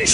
プリン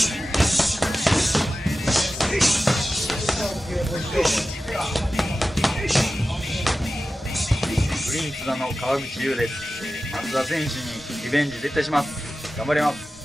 スだの川口優です。松田選手にリベンジ絶対します。頑張ります。